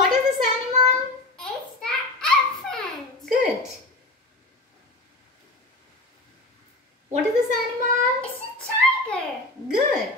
what is this animal? It's the elephant. Good. What is this animal? It's a tiger. Good.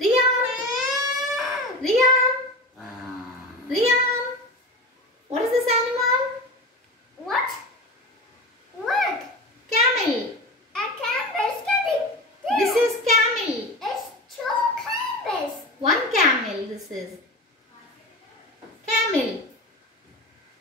Riyaan. Riyaan. Riyaan. What is this animal? What? Look, Camel. a canvas getting This is camel. It's two canvas. One camel this is. Camel.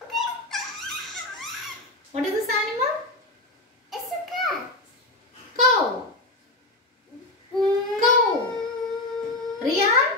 Okay. What is this animal? It's a cat. Cow. Mm. Cow. Riyaan.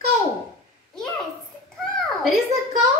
Cow. Yes, it's a cow. Where is the cow?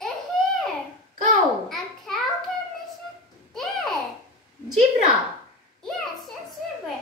A hare. Cow. A cow can listen there. Zebra. Yes, a zebra.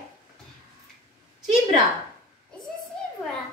Zebra.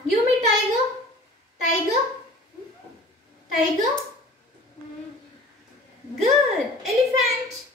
You me tiger. Tiger. Tiger. Good. Elephant.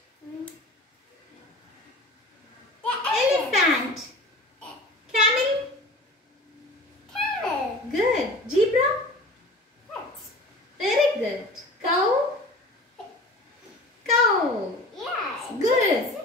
Elephant. Camel. Camel. Good. Zebra. Very good. Cow. Cow. Yes. Good.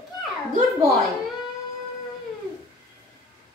Good boy.